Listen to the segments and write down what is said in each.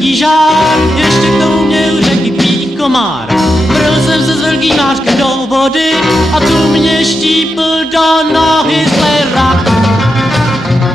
žár, ještě k tomu měl řeky pít komár. Vrl jsem se s velkým mářkem do vody a tu mě štípl do nohy zlej rak.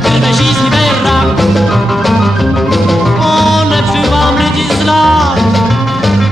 Krve žíznivý rak. On nepřeju vám lidi znát,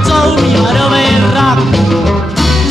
co umí hladový rak.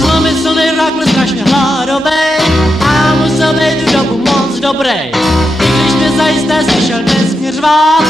Zlomyslný rak byl strašně hladový a musel být tu dobu moc dobrý. I když mě zajisté slyšel nesmír řvát,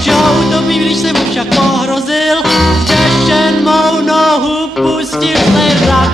Že ho utopí, když jsem mu však pohrozil, vřešen mou nohu pustil zlej rak.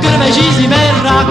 Krve žíznivý rak.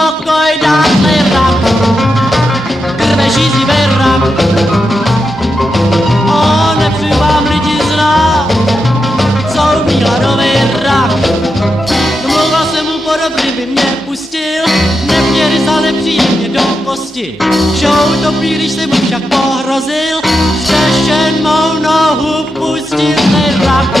pustil, neměli za nepříjemně do kosti. Žou to když jsem mu však pohrozil, střešen mou nohu pustil berak.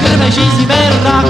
Krve žízí berak.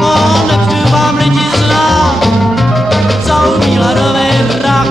O, nepřu vám lidi co umí ladový rak.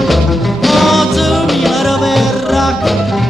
O, co umí ladový rak.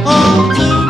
O, co umí